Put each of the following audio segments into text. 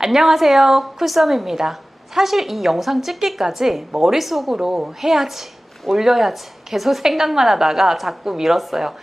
안녕하세요. 쿨썸입니다. 사실 이 영상 찍기까지 머릿속으로 해야지, 올려야지 계속 생각만 하다가 자꾸 미뤘어요.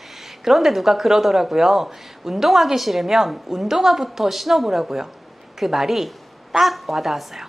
그런데 누가 그러더라고요. 운동하기 싫으면 운동화부터 신어보라고요. 그 말이 딱 와닿았어요.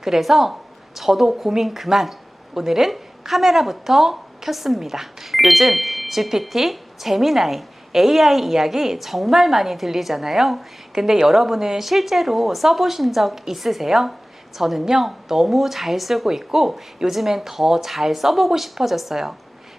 그래서 저도 고민 그만. 오늘은 카메라부터 켰습니다. 요즘 GPT, 제미나이, AI 이야기 정말 많이 들리잖아요. 근데 여러분은 실제로 써보신 적 있으세요? 저는요, 너무 잘 쓰고 있고 요즘엔 더 잘 써보고 싶어졌어요.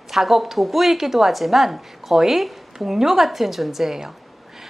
작업 도구이기도 하지만 거의 동료 같은 존재예요.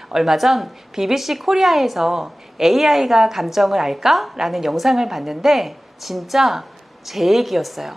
얼마 전 BBC 코리아에서 AI가 감정을 알까? 라는 영상을 봤는데 진짜 제 얘기였어요.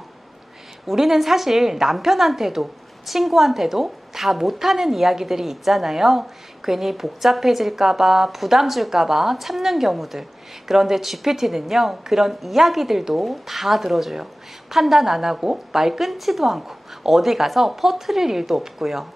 우리는 사실 남편한테도 친구한테도 다 못하는 이야기들이 있잖아요. 괜히 복잡해질까봐 부담 줄까봐 참는 경우들. 그런데 GPT는요, 그런 이야기들도 다 들어줘요. 판단 안 하고 말 끊지도 않고 어디 가서 퍼트릴 일도 없고요.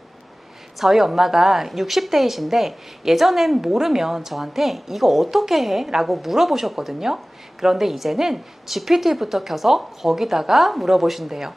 저희 엄마가 60대이신데 예전엔 모르면 저한테 이거 어떻게 해? 라고 물어보셨거든요. 그런데 이제는 GPT부터 켜서 거기다가 물어보신대요.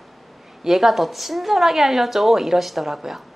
얘가 더 친절하게 알려줘 이러시더라고요.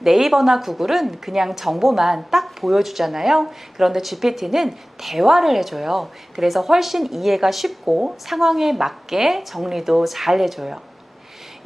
네이버나 구글은 그냥 정보만 딱 보여주잖아요. 그런데 GPT는 대화를 해줘요. 그래서 훨씬 이해가 쉽고 상황에 맞게 정리도 잘 해줘요.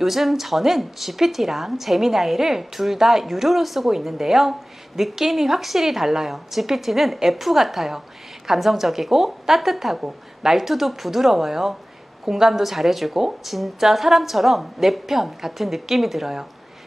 요즘 저는 GPT랑 제미나이를 둘 다 유료로 쓰고 있는데요. 느낌이 확실히 달라요. GPT는 F 같아요. 감성적이고 따뜻하고 말투도 부드러워요. 공감도 잘해주고 진짜 사람처럼 내 편 같은 느낌이 들어요.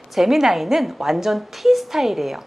제미나이는 완전 T 스타일이에요.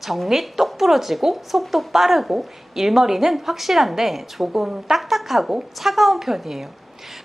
정리 똑 부러지고 속도 빠르고 일머리는 확실한데 조금 딱딱하고 차가운 편이에요.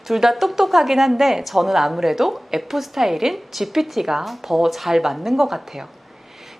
둘 다 똑똑하긴 한데 저는 아무래도 F 스타일인 GPT가 더 잘 맞는 것 같아요.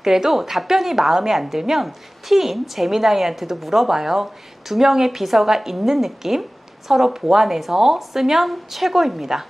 그래도 답변이 마음에 안 들면 T인 제미나이한테도 물어봐요. 두 명의 비서가 있는 느낌 서로 보완해서 쓰면 최고입니다.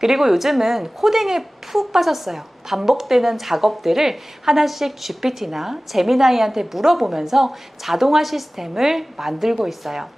그리고 요즘은 코딩에 푹 빠졌어요. 반복되는 작업들을 하나씩 GPT나 제미나이한테 물어보면서 자동화 시스템을 만들고 있어요.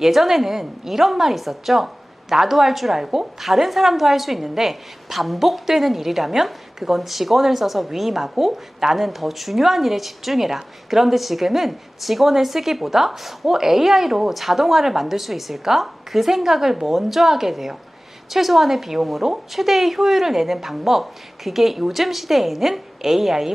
예전에는 이런 말이 있었죠. 나도 할 줄 알고 다른 사람도 할 수 있는데 반복되는 일이라면 그건 직원을 써서 위임하고 나는 더 중요한 일에 집중해라. 그런데 지금은 직원을 쓰기보다 어, AI로 자동화를 만들 수 있을까? 그 생각을 먼저 하게 돼요. 최소한의 비용으로 최대의 효율을 내는 방법, 그게 요즘 시대에는 AI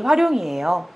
활용이에요.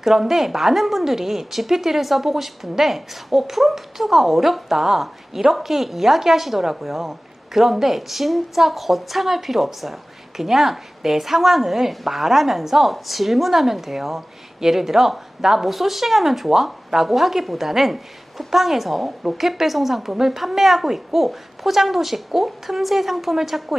그런데 많은 분들이 GPT를 써보고 싶은데, 어, 프롬프트가 어렵다. 이렇게 이야기하시더라고요. 그런데 진짜 거창할 필요 없어요. 그냥 내 상황을 말하면서 질문하면 돼요. 예를 들어, 나 뭐 소싱하면 좋아? 라고 하기보다는 쿠팡에서 로켓 배송 상품을 판매하고 있고 포장도 쉽고 틈새 상품을 찾고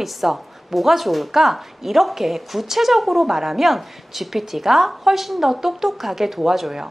있어. 뭐가 좋을까? 이렇게 구체적으로 말하면 GPT가 훨씬 더 똑똑하게 도와줘요.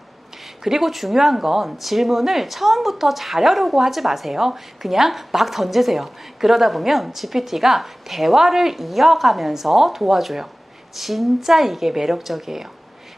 그리고 중요한 건 질문을 처음부터 잘하려고 하지 마세요. 그냥 막 던지세요. 그러다 보면 GPT가 대화를 이어가면서 도와줘요. 진짜 이게 매력적이에요.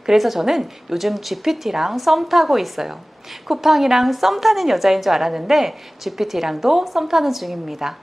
그래서 저는 요즘 GPT랑 썸 타고 있어요. 쿠팡이랑 썸 타는 여자인 줄 알았는데 GPT랑도 썸 타는 중입니다.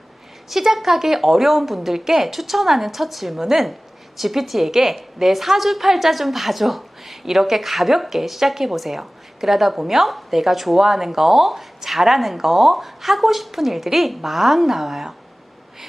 시작하기 어려운 분들께 추천하는 첫 질문은 GPT에게 내 사주팔자 좀 봐줘. 이렇게 가볍게 시작해 보세요. 그러다 보면 내가 좋아하는 거, 잘하는 거, 하고 싶은 일들이 막 나와요.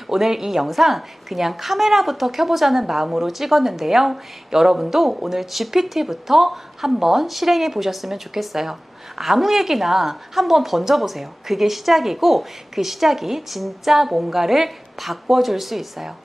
오늘 이 영상 그냥 카메라부터 켜보자는 마음으로 찍었는데요. 여러분도 오늘 GPT부터 한번 실행해 보셨으면 좋겠어요. 아무 얘기나 한번 던져보세요. 그게 시작이고 그 시작이 진짜 뭔가를 바꿔줄 수 있어요.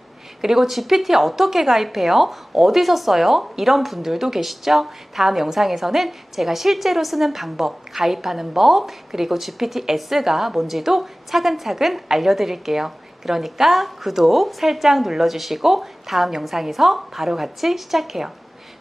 그리고 GPT 어떻게 가입해요? 어디서 써요? 이런 분들도 계시죠? 다음 영상에서는 제가 실제로 쓰는 방법, 가입하는 법, 그리고 GPT S가 뭔지도 차근차근 알려드릴게요. 그러니까 구독 살짝 눌러주시고 다음 영상에서 바로 같이 시작해요.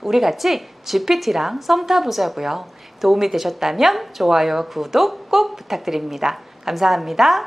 우리 같이 GPT랑 썸 타보자고요. 도움이 되셨다면 좋아요, 구독 꼭 부탁드립니다. 감사합니다.